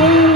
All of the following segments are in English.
day.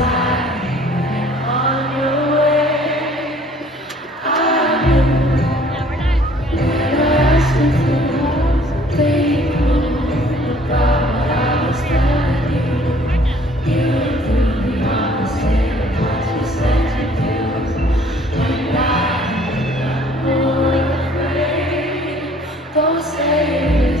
praise,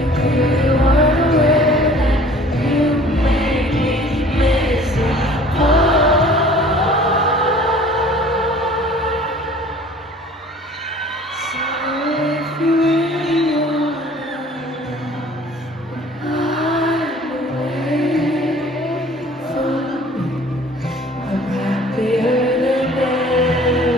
You praise, praise,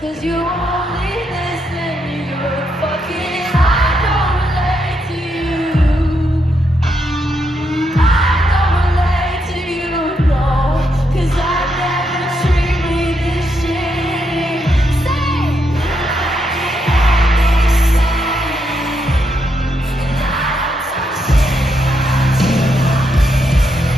Cause you only listen to your fucking